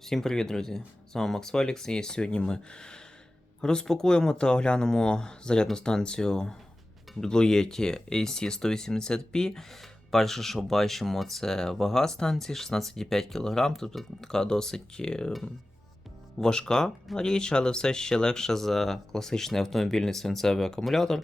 Всім привіт, друзі! З вами Макс Фелікс, і сьогодні ми розпакуємо та оглянемо зарядну станцію Blue Yeti AC180P. Перше, що бачимо, це вага станції 16,5 кг, тобто така досить е, важка річ, але все ще легша за класичний автомобільний свинцевий акумулятор.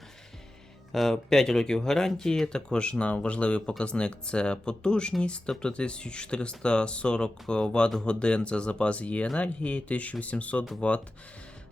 5 років гарантії, також на важливий показник це потужність, тобто 1440 Вт годин це запас її енергії, 1800 Вт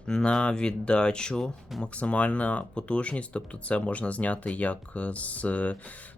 на віддачу. Максимальна потужність, тобто це можна зняти як з.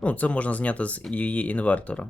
Ну, це можна зняти з її інвертора.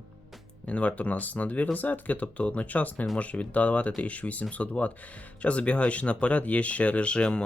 Інвертор у нас на дві розетки, тобто одночасно він може віддавати 1800 Вт. Зараз забігаючи наперед, є ще режим.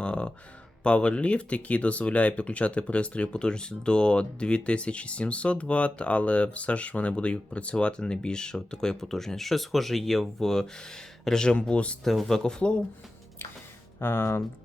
PowerLift, який дозволяє підключати пристрої потужністю до 2700 Вт, але все ж вони будуть працювати не більше такої потужності. Щось схоже є в режим Boost в EcoFlow.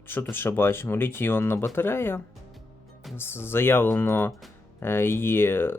Що тут ще бачимо? Літій-іонна батарея. Заявлено е, її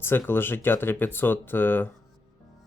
цикл життя 3500 е,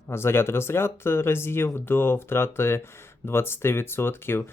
заряд-розряд разів до втрати 20%.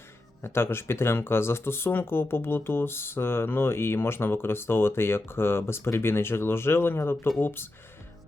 Також підтримка застосунку по Bluetooth, е, ну і можна використовувати як е, безперебійне джерело живлення, тобто UPS,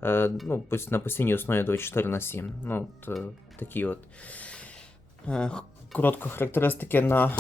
е, ну, на постійній основі 24 на 7. Ну, от, такі от. Коротко характеристики на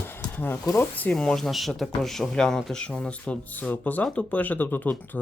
коробці. Можна ще також оглянути, що у нас тут позаду пише. Тобто тут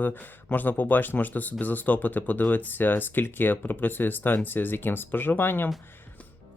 можна побачити, можете собі застопити, подивитися, скільки пропрацює станція з яким споживанням.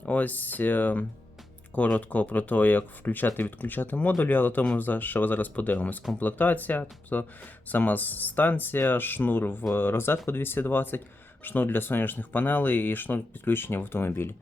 Ось. Коротко про те, як включати і відключати модулі, але тому що зараз подивимось. Комплектація, тобто сама станція, шнур в розетку 220, шнур для сонячних панелей і шнур підключення в автомобілі.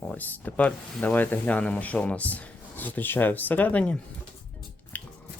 Ось, тепер давайте глянемо, що у нас зустрічає всередині.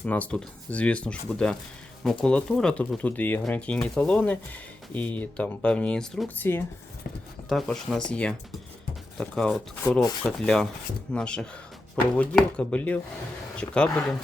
У нас тут, звісно ж, буде макулатура, тобто тут і гарантійні талони, і там певні інструкції. Також у нас є така от коробка для наших проводів, кабелів чи кабелів.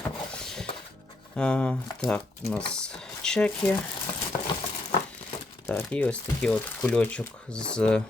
А, так, у нас чеки. Так, і ось такий от кульочок з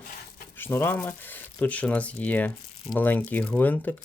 шнурами. Тут ще у нас є маленький гвинтик.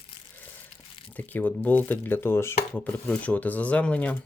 Такий от болтик для того, щоб прикручувати заземлення.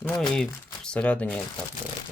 Ну і всередині, так,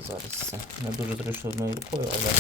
зараз це не дуже зручно одною рукою, але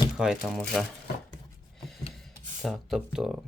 нехай там уже. Так, тобто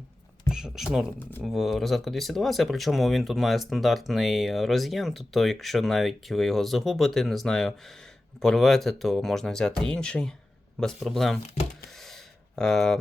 шнур в розетку 220, причому він тут має стандартний роз'єм, тобто, якщо навіть ви його загубите, не знаю, порвете, то можна взяти інший без проблем. Е,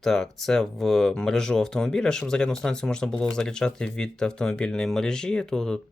так, це в мережу автомобіля, щоб зарядну станцію можна було заряджати від автомобільної мережі. Тут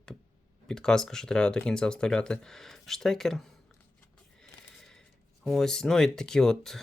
підказка, що треба до кінця вставляти штекер. Ось, ну і такі от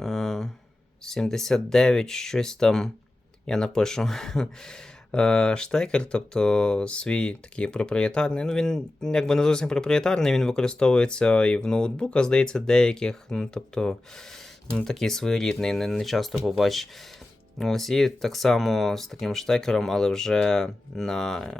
е, 79, щось там я напишу. Е, Штекер, тобто свій такий проприєтарний. Ну, він якби не зовсім проприєтарний, він використовується і в ноутбуках, здається, деяких. Ну, тобто, ну, такий своєрідний, не, не часто побачиш. Ось і так само з таким штекером, але вже на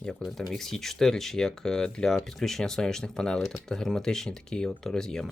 як вони там, XC4, чи як е, для підключення сонячних панелей, тобто герметичні такі от роз'єми.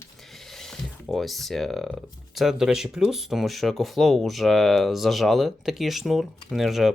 Ось. е, Це, до речі, плюс, тому що EcoFlow вже зажали такий шнур. Вони вже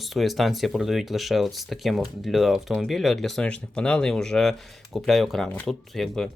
свої станції продають лише от з таким для автомобіля, для сонячних панелей вже купляю окремо. Тут якби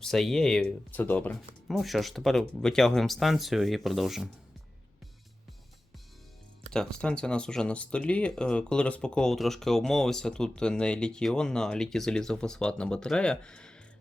все є і це добре. Ну що ж, тепер витягуємо станцію і продовжуємо. Так, станція у нас вже на столі. Е, Коли розпаковував, трошки обмовився, тут не літій-іонна, а літій-залізофосфатна батарея.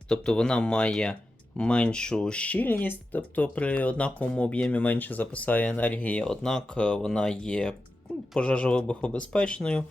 Тобто вона має меншу щільність, тобто при однаковому об'ємі менше запасає енергії, однак е, вона є ну, пожежовибухобезпечною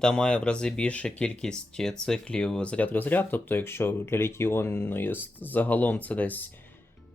та має в рази більше кількість циклів заряд-розряд. Тобто, якщо для літій-іонної загалом це десь,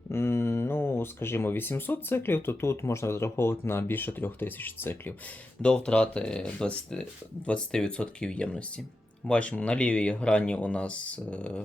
ну, скажімо, 800 циклів, то тут можна розраховувати на більше 3000 циклів до втрати 20%, 20% ємності. Бачимо, на лівій грані у нас е,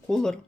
кулер.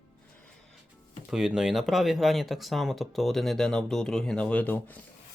Відповідно, і на правій грані так само, тобто один йде на вдув, другий на виду.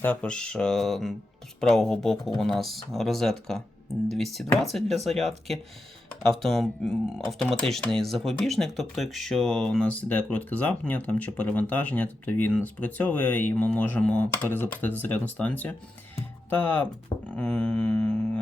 Також е, з правого боку у нас розетка 220 для зарядки. авто, автоматичний запобіжник, тобто, якщо у нас йде коротке замкнення там, чи перевантаження, тобто він спрацьовує і ми можемо перезапустити зарядну станцію. Та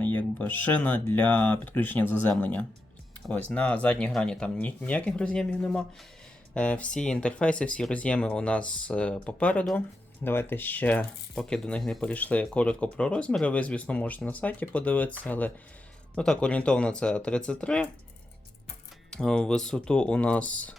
якби, шина для підключення заземлення. Ось на задній грані там ні- ніяких роз'ємів нема. Е, Всі інтерфейси, всі роз'єми у нас е, попереду. Давайте ще, поки до них не перейшли, коротко про розміри. Ви, звісно, можете на сайті подивитися, але ну так, орієнтовно це 33. Е, Висоту у нас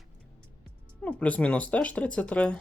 ну, плюс-мінус теж 33.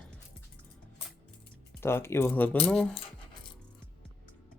Так, і в глибину.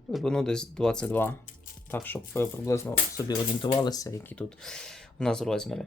Глибину десь 22. Так, щоб ви приблизно собі орієнтувалися, які тут у нас розміри.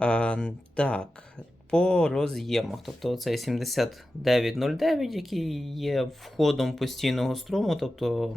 Е, так, по роз'ємах. Тобто цей 7909, який є входом постійного струму. Тобто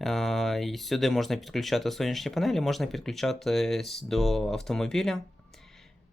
е, сюди можна підключати сонячні панелі, можна підключатись до автомобіля.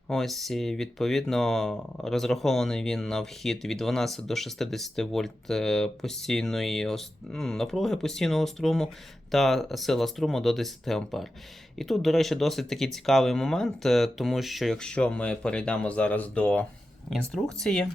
Ось, відповідно, розрахований він на вхід від 12 до 60 вольт е, постійної ну, напруги постійного струму та сила струму до 10 ампер. І тут, до речі, досить такий цікавий момент, е, тому що якщо ми перейдемо зараз до інструкції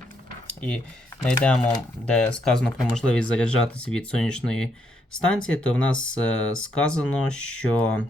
і знайдемо, де сказано про можливість заряджатися від сонячної станції, то в нас е, сказано, що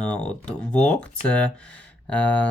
от ВОК це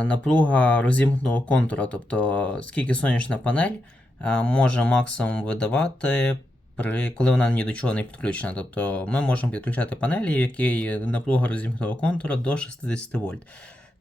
напруга розімкнутого контура, тобто скільки сонячна панель е, може максимум видавати при, коли вона ні до чого не підключена. Тобто ми можемо підключати панелі, в напруга розімкнутого контура до 60 вольт.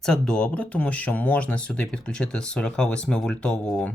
Це добре, тому що можна сюди підключити 48 вольтову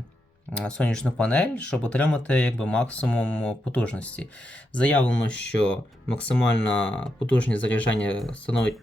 е, сонячну панель, щоб отримати якби, максимум потужності. Заявлено, що максимальна потужність заряджання становить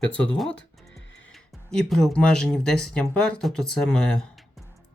500 Вт. І при обмеженні в 10 А, тобто це ми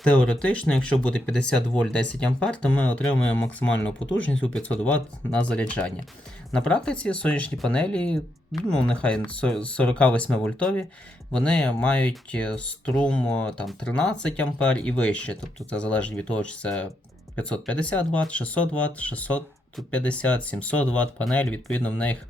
Теоретично, якщо буде 50 вольт 10 А, то ми отримаємо максимальну потужність у 500 Вт на заряджання. На практиці сонячні панелі, ну нехай 48 вольтові, вони мають е, струм там, 13 А і вище. Тобто це залежить від того, чи це 550 Вт, 600 Вт, 650, 700 Вт панель, відповідно, в них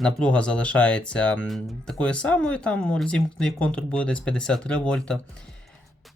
напруга залишається такою самою, там розімкнений контур буде десь 53 вольта.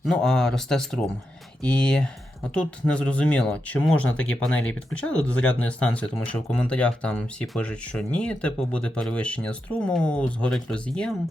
Ну, а росте струм. І отут незрозуміло, чи можна такі панелі підключати до зарядної станції, тому що в коментарях там всі пишуть, що ні, типу буде перевищення струму, згорить роз'єм,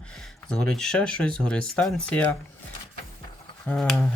згорить ще щось, згорить станція.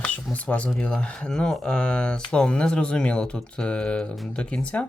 Щоб Москва згоріла. Ну, е, словом, незрозуміло тут е, до кінця.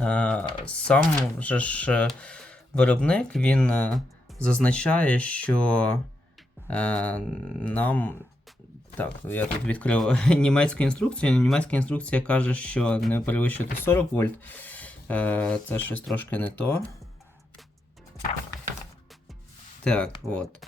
Е, сам же ж е, виробник він е, зазначає, що нам. Так, я тут відкрив німецьку інструкцію. Німецька інструкція каже, що не перевищувати 40 вольт. Це щось трошки не то. Так, от.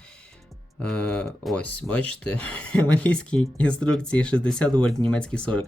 Ось, бачите, в англійській інструкції 60 вольт, німецький 40.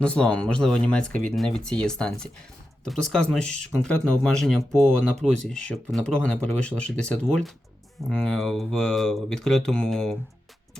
Ну, словом, можливо, німецька від, не від цієї станції. Тобто сказано, що конкретне обмеження по напрузі, щоб напруга не перевищила 60 вольт е, в відкритому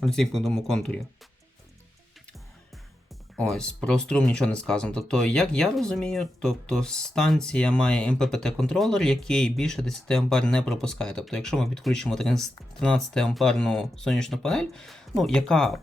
розімкнутому контурі. Ось, про струм нічого не сказано. Тобто, як я розумію, тобто станція має MPPT контролер, який більше 10 А не пропускає. Тобто, якщо ми підключимо 13 амперну сонячну панель, ну, яка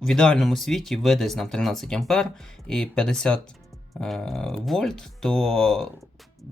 в ідеальному світі видасть нам 13 А і 50 е, вольт, то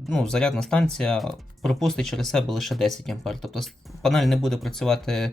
ну, зарядна станція пропустить через себе лише 10 А. Тобто панель не буде працювати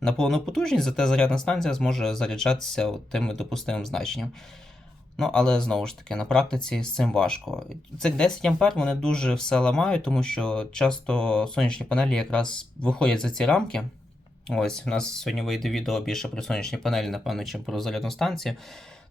на повну потужність, зате зарядна станція зможе заряджатися тим допустимим значенням. Ну, але знову ж таки, на практиці з цим важко. Цих 10 А вони дуже все ламають, тому що часто сонячні панелі якраз виходять за ці рамки. Ось, у нас сьогодні вийде відео більше про сонячні панелі, напевно, чим про зарядну станцію.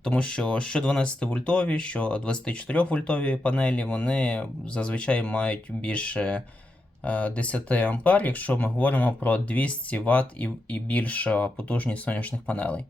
Тому що що 12 вольтові, що 24 вольтові панелі, вони зазвичай мають більше е, 10 А, якщо ми говоримо про 200 Вт і, і більше потужність сонячних панелей.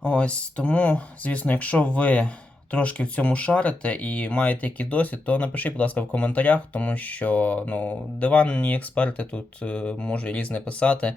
Ось тому, звісно, якщо ви трошки в цьому шарите і маєте якийсь досвід, то напишіть, будь ласка, в коментарях, тому що ну, диванні експерти тут е, можуть різне писати,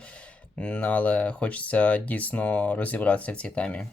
але хочеться дійсно розібратися в цій темі.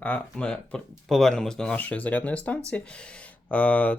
А ми повернемось до нашої зарядної станції.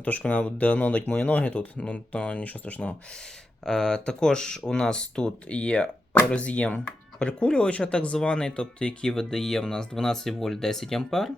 Трошки вона деанодить мої ноги тут, ну то нічого страшного. Також у нас тут є роз'єм прикурювача, так званий, тобто який видає в нас 12 вольт 10 ампер.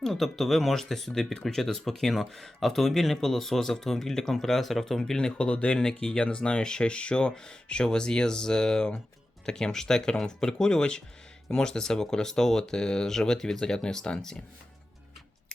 Ну, тобто ви можете сюди підключити спокійно автомобільний пилосос, автомобільний компресор, автомобільний холодильник, і я не знаю ще що, що у вас є з е, таким штекером в прикурювач, і можете це використовувати, живити від зарядної станції.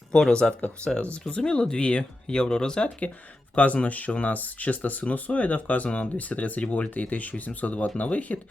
По розетках все зрозуміло, 2 євро розетки. Вказано, що в нас чиста синусоїда, вказано 230 вольт і 1800 Вт на вихід.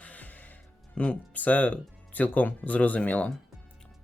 Ну, все цілком зрозуміло.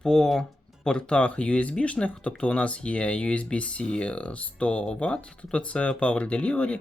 По портах USB-шних, тобто у нас є USB-C 100 Вт, тобто це Power Delivery,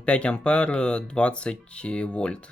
5 А 20 вольт.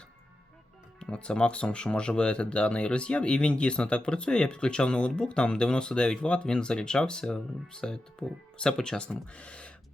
Це максимум, що може видати даний роз'єм. І він дійсно так працює. Я підключав ноутбук, там 99 Вт, він заряджався, все, типу, все по-чесному.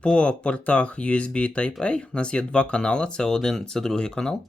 По портах USB Type-A у нас є два канали: це один, це другий канал.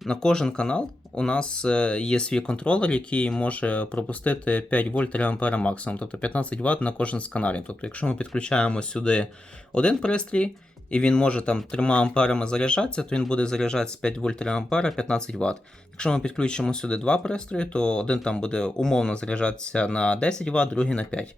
На кожен канал у нас е, є свій контролер, який може пропустити 5 вольт 3 ампера максимум, тобто 15 Вт на кожен з каналів. Тобто, якщо ми підключаємо сюди один пристрій, і він може там 3 амперами заряджатися, то він буде заряджатися 5 вольт 3 ампера 15 Вт. Якщо ми підключимо сюди два пристрої, то один там буде умовно заряджатися на 10 Вт, другий на 5.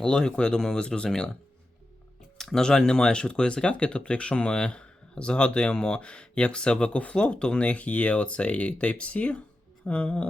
Логіку, я думаю, ви зрозуміли. На жаль, немає швидкої зарядки, тобто, якщо ми згадуємо, як все в EcoFlow, то в них є оцей Type-C е,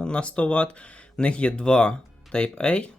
на 100 Вт, в них є два Type-A,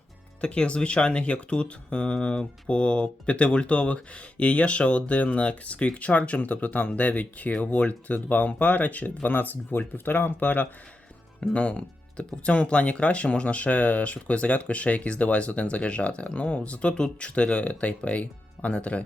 таких звичайних, як тут, е, по 5 вольтових, і є ще один з Quick Charge, тобто там 9 вольт 2 ампера чи 12 вольт 1,5 ампера. Ну, Типу, в цьому плані краще, можна ще швидкою зарядкою ще якийсь девайс один заряджати. Ну, зато тут 4 Type-A, а не 3.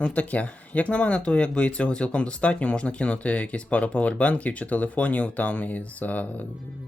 Ну таке. Як на мене, то якби і цього цілком достатньо, можна кинути якісь пару павербенків чи телефонів там і за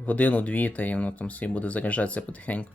годину-дві, та і воно там собі буде заряджатися потихеньку.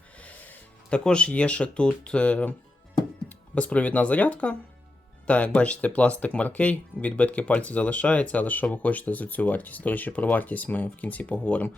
Також є ще тут е, безпровідна зарядка. Так, як бачите, пластик маркий, відбитки пальців залишаються, але що ви хочете за цю вартість? До речі, про вартість ми в кінці поговоримо.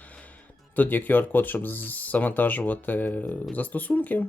Тут є QR-код, щоб завантажувати застосунки.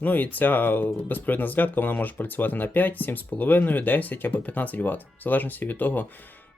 Ну і ця безпровідна зарядка вона може працювати на 5, 7,5, 10 або 15 Вт, в залежності від того,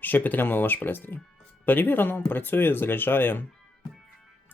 що підтримує ваш пристрій. Перевірено, працює, заряджає.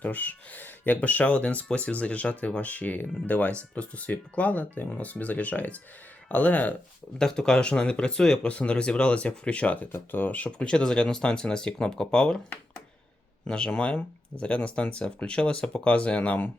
Тож, якби ще один спосіб заряджати ваші девайси. Просто собі поклали, і воно собі заряджається. Але дехто каже, що вона не працює, просто не розібралися, як включати. Тобто, щоб включити зарядну станцію, у нас є кнопка Power. Нажимаємо. Зарядна станція включилася, показує нам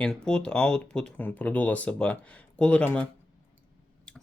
input, output, продула себе кулерами.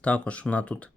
Також вона тут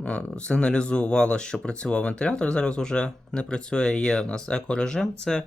е, сигналізувала, що працював вентилятор, зараз вже не працює. Є у нас екорежим. Це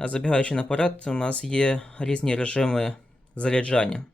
е, забігаючи наперед, у нас є різні режими заряджання.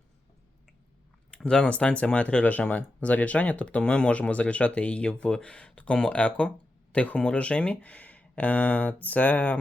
Дана станція має три режими заряджання, тобто ми можемо заряджати її в такому еко, тихому режимі. Е, Це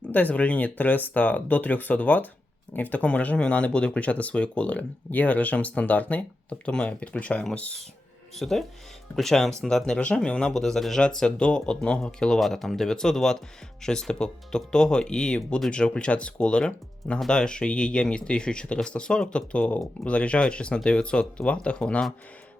десь в районі 300 до 300 Вт. І в такому режимі вона не буде включати свої кулери. Є режим стандартний, тобто ми підключаємось сюди, включаємо стандартний режим, і вона буде заряджатися до 1 кВт, там 900 Вт, щось типу того, і будуть вже включатися кулери. Нагадаю, що її ємність 1440, тобто заряджаючись на 900 Вт, вона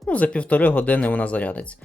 ну, за півтори години вона зарядиться.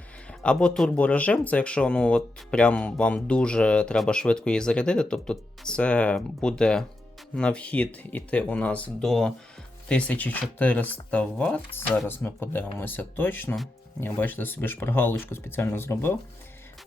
Або турборежим, це якщо ну, от прям вам дуже треба швидко її зарядити, тобто це буде на вхід іти у нас до 1400 Вт. Зараз ми подивимося точно. Я бачите, собі шпаргалочку спеціально зробив.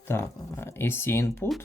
Так, AC input.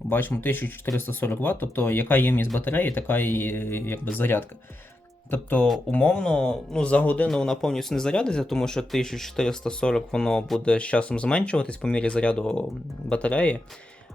Бачимо 1440 Вт, тобто яка ємність батареї, така і якби зарядка. Тобто, умовно, ну, за годину вона повністю не зарядиться, тому що 1440 воно буде з часом зменшуватись по мірі заряду батареї.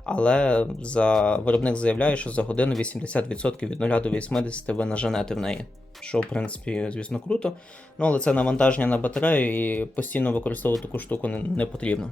Але за виробник заявляє, що за годину 80% від 0 до 80 ви наженете в неї. Що, в принципі, звісно, круто. Ну, але це навантаження на батарею і постійно використовувати таку штуку не, не потрібно.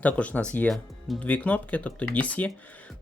Також у нас є дві кнопки, тобто DC. У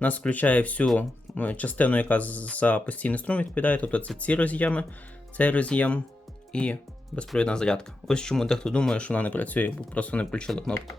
нас включає всю частину, яка за постійний струм відповідає, тобто це ці роз'єми, цей роз'єм і безпровідна зарядка. Ось чому дехто думає, що вона не працює, бо просто не включили кнопку.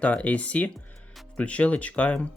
Та AC. Включили, чекаємо.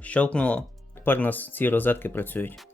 Щелкнуло. Тепер у нас ці розетки працюють.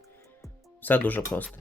Все дуже просто.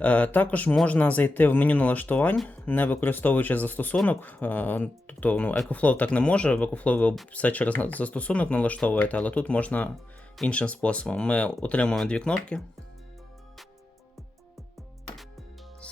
Е, Також можна зайти в меню налаштувань, не використовуючи застосунок. Е, Тобто ну, EcoFlow так не може, в EcoFlow ви все через застосунок налаштовуєте, але тут можна іншим способом. Ми отримуємо дві кнопки.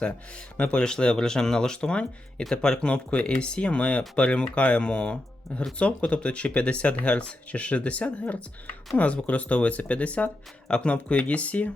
Все. Ми перейшли в режим налаштувань, і тепер кнопкою AC ми перемикаємо герцовку, тобто чи 50 Гц, чи 60 Гц. У нас використовується 50, а кнопкою DC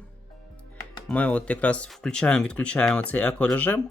ми от якраз включаємо, відключаємо цей екорежим.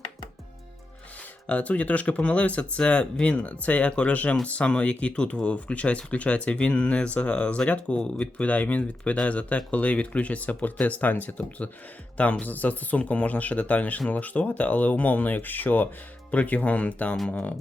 Е, Тут я трошки помилився, це він, цей екорежим, саме який тут включається, включається, він не за зарядку відповідає, він відповідає за те, коли відключаться порти станції. Тобто там з застосунком можна ще детальніше налаштувати, але умовно, якщо протягом там е,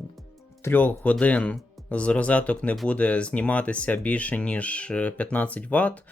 трьох годин з розеток не буде зніматися більше ніж е, 15 Вт,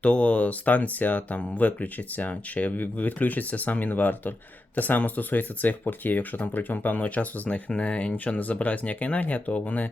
то станція там виключиться чи відключиться сам інвертор. Те саме стосується цих портів, якщо там протягом певного часу з них не, нічого не забирається ніяка енергія, то вони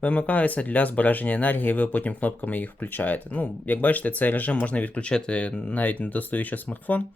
вимикаються для збереження енергії, і ви потім кнопками їх включаєте. Ну, як бачите, цей режим можна відключити навіть не достаючи смартфон.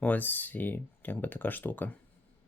Ось і якби така штука.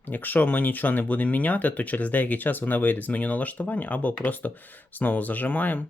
Якщо ми нічого не будемо міняти, то через деякий час вона вийде з меню налаштування або просто знову зажимаємо.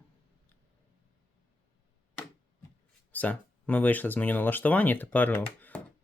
Все. Ми вийшли з меню налаштування, і тепер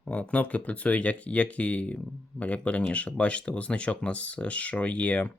кнопки працюють як, як і як би раніше. Бачите, о, значок у нас, е, що є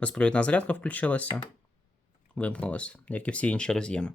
безпровідна зарядка включилася, вимкнулася, як і всі інші роз'єми.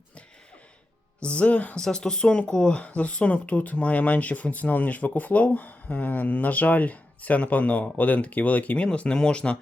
З застосунку, застосунок тут має менший функціонал, ніж EcoFlow. Е, на жаль, це, напевно, один такий великий мінус. Не можна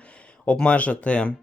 обмежити е,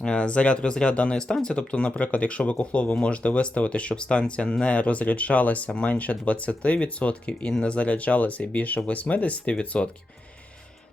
заряд розряд даної станції. Тобто, наприклад, якщо в EcoFlow ви можете виставити, щоб станція не розряджалася менше 20% і не заряджалася більше 80%.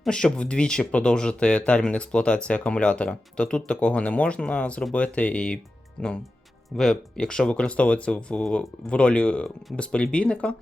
Ну, щоб вдвічі продовжити термін експлуатації акумулятора, то тут такого не можна зробити. І ну, ви, якщо використовується в, в ролі безперебійника,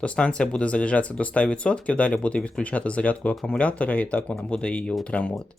то станція буде заряджатися до 100%, далі буде відключати зарядку акумулятора, і так вона буде її утримувати.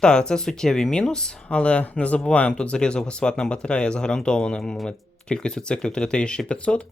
Так, це суттєвий мінус, але не забуваємо, тут залізофосфатна батарея з гарантованою кількістю циклів 3500.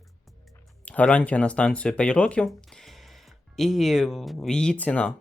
Гарантія на станцію 5 років. І її ціна.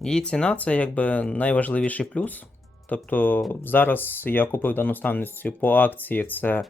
Її ціна це якби найважливіший плюс. Тобто зараз я купив дану станцію по акції, це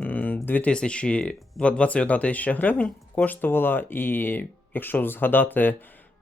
м, 2000, 21 тисяча гривень коштувала. І якщо згадати,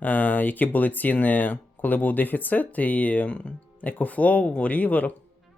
е, які були ціни, коли був дефіцит, і EcoFlow, River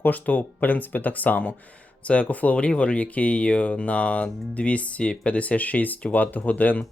коштував, в принципі, так само. Це EcoFlow River, який е, на 256 Вт годин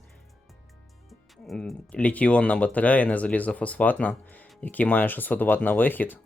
літіонна батарея, не залізофосфатна, який має 600 Вт на вихід.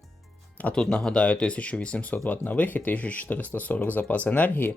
А тут нагадаю 1800 Вт на вихід, 1440 запас енергії.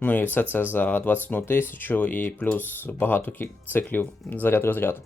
Ну і все це за 21 тисячу і плюс багато циклів заряд-розряд.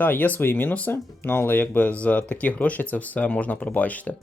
Та, є свої мінуси, ну, але якби за такі гроші це все можна пробачити.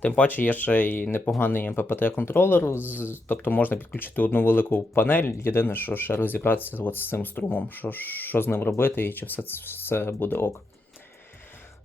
Тим паче є ще й непоганий МППТ-контролер, тобто можна підключити одну велику панель. Єдине, що ще розібратися от з цим струмом, що, що з ним робити і чи все, все буде ок.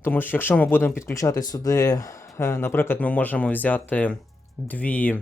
Тому що якщо ми будемо підключати сюди, е, наприклад, ми можемо взяти дві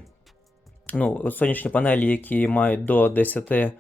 ну, сонячні панелі, які мають до 10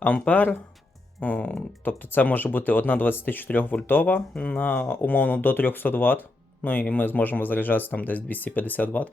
ампер. Тобто це може бути одна 24 вольтова на умовно до 300 Вт. Ну і ми зможемо заряджатися там десь 250 Вт.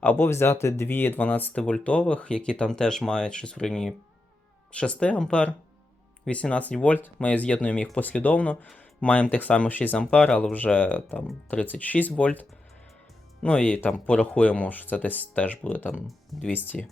Або взяти дві 12 вольтових, які там теж мають щось в районі 6 ампер, 18 вольт. Ми з'єднуємо їх послідовно. Маємо тих самих 6 ампер, але вже там 36 вольт. Ну і там порахуємо, що це десь теж буде там 200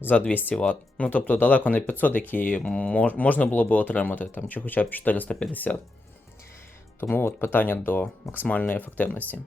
за 200 Вт. Ну тобто далеко не 500, які мож, можна було би отримати, там, чи хоча б 450. Тому от питання до максимальної ефективності.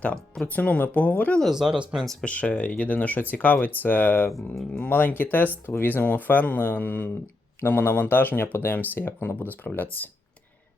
Так, про ціну ми поговорили. Зараз, в принципі, ще єдине, що цікавить, це маленький тест. Візьмемо фен, дамо навантаження, подивимося, як воно буде справлятися.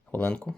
Хвилинку.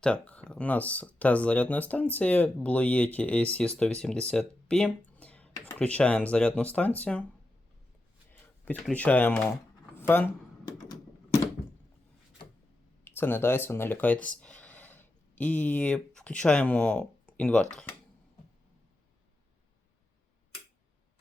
Так, у нас тест зарядної станції Blue Yeti AC 180p. Включаємо зарядну станцію. Підключаємо фен. Це не Dyson, не лякайтесь. І включаємо інвертор.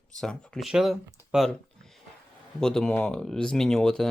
Все, включили. Тепер будемо змінювати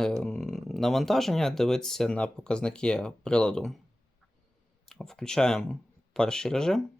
навантаження, дивитися на показники приладу. Включаємо перший режим.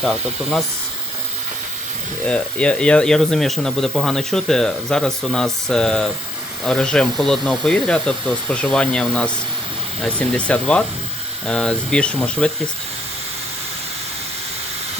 Так, тобто в нас. е, Я, я, я розумію, що мене буде погано чути. Зараз у нас е, режим холодного повітря, тобто споживання у нас е, 70 Вт. Е, Збільшимо швидкість.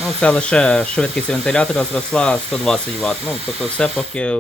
Ну, це лише швидкість вентилятора зросла 120 Вт. Ну, тобто все поки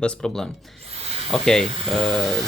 без проблем. Окей.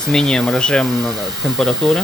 Змінюємо режим температури.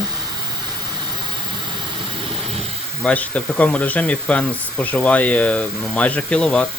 Бачите, в такому режимі фен споживає ну, майже кіловат.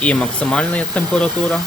І максимальна температура.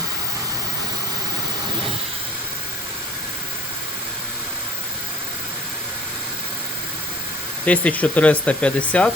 Тисячу триста п'ятдесят.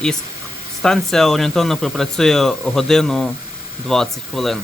І станція орієнтовно пропрацює годину 20 хвилин.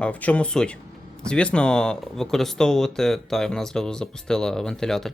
А в чому суть? Звісно, використовувати. Та, вона зразу запустила вентилятор.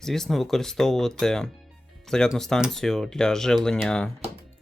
Звісно, використовувати зарядну станцію для живлення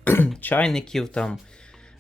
чайників, там,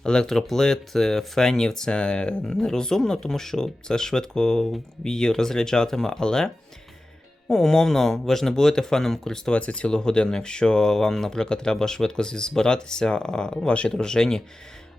електроплит, е, фенів це нерозумно, тому що це швидко її розряджатиме, але. Ну, умовно, ви ж не будете феном користуватися цілу годину, якщо вам, наприклад, треба швидко збиратися, а вашій дружині,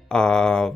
а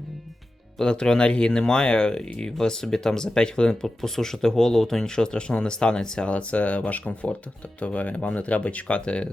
електроенергії немає, і ви собі там за 5 хвилин по- посушите голову, то нічого страшного не станеться, але це ваш комфорт. Тобто ви, вам не треба чекати,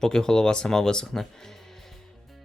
поки голова сама висохне.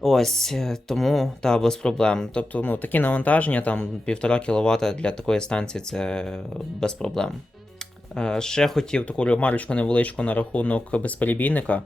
Ось, е, тому та без проблем. Тобто, ну, такі навантаження, там 1,5 кВт для такої станції це без проблем. Е, Ще хотів таку ремарочку невеличку на рахунок безперебійника.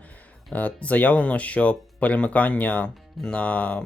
Е, Заявлено, що перемикання на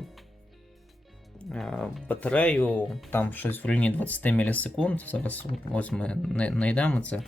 батарею там щось в районі 20 мілісекунд. Зараз ось ми знайдемо це.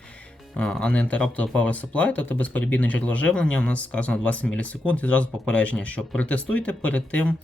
Е, Uninterrupted Power Supply, тобто безперебійне джерело живлення, у нас сказано 20 мілісекунд і зразу попередження, що протестуйте перед тим,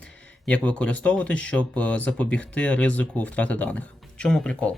як використовувати, щоб е, запобігти ризику втрати даних. Чому прикол?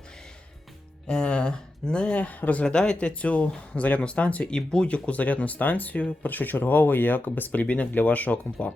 Е, не розглядайте цю зарядну станцію і будь-яку зарядну станцію першочергово як безперебійник для вашого компа.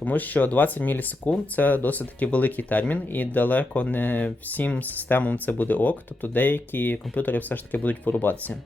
Тому що 20 мілісекунд це досить таки великий термін, і далеко не всім системам це буде ок. Тобто деякі комп'ютери все ж таки будуть порубатися.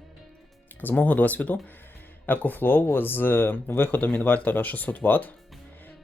З мого досвіду, EcoFlow з виходом інвертора 600 Вт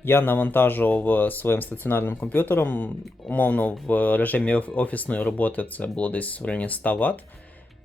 я навантажував своїм стаціонарним комп'ютером, умовно, в режимі офісної роботи це було десь в районі 100 Вт,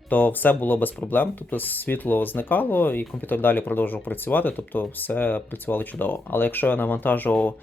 то все було без проблем. Тобто світло зникало, і комп'ютер далі продовжував працювати, тобто все працювало чудово. Але якщо я навантажував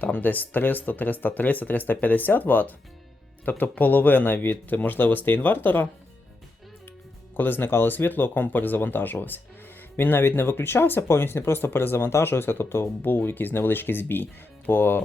там десь 300, 330, 350 Вт, тобто половина від можливостей інвертора, коли зникало світло, комп перезавантажувався. Він навіть не виключався повністю, просто перезавантажувався, тобто був якийсь невеличкий збій по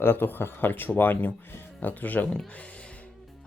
електрохарчуванню, електроживленню.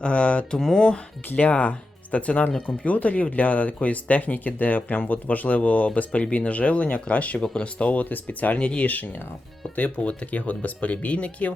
Е, тому для стаціонарних комп'ютерів, для якоїсь техніки, де прям от важливо безперебійне живлення, краще використовувати спеціальні рішення по типу от таких от безперебійників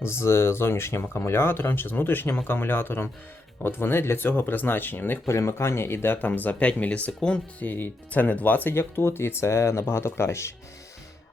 з зовнішнім акумулятором чи з внутрішнім акумулятором. От вони для цього призначені. В них перемикання йде там за 5 мілісекунд, і це не 20, як тут, і це набагато краще.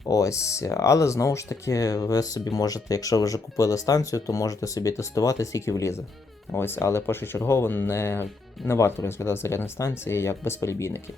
Ось, але знову ж таки, ви собі можете, якщо ви вже купили станцію, то можете собі тестувати, скільки влізе. Ось, але першочергово не, не варто розглядати зарядні станції як безперебійники.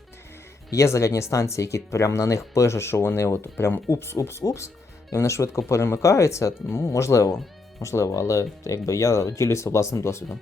Є зарядні станції, які прям на них пишуть, що вони от прям упс-упс-упс, і вони швидко перемикаються. Ну, можливо, можливо, але якби я ділюся власним досвідом.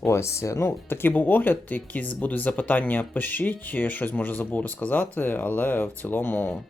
Ось, ну такий був огляд. Якісь будуть запитання, пишіть, щось може забув розказати, але в цілому,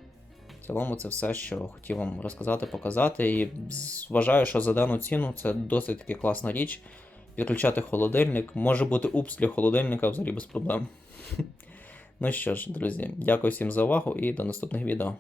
в цілому це все, що хотів вам розказати, показати. І вважаю, що за дану ціну це досить таки класна річ. Відключати холодильник. Може бути упс для холодильника взагалі без проблем. Ну що ж, друзі, дякую всім за увагу і до наступних відео.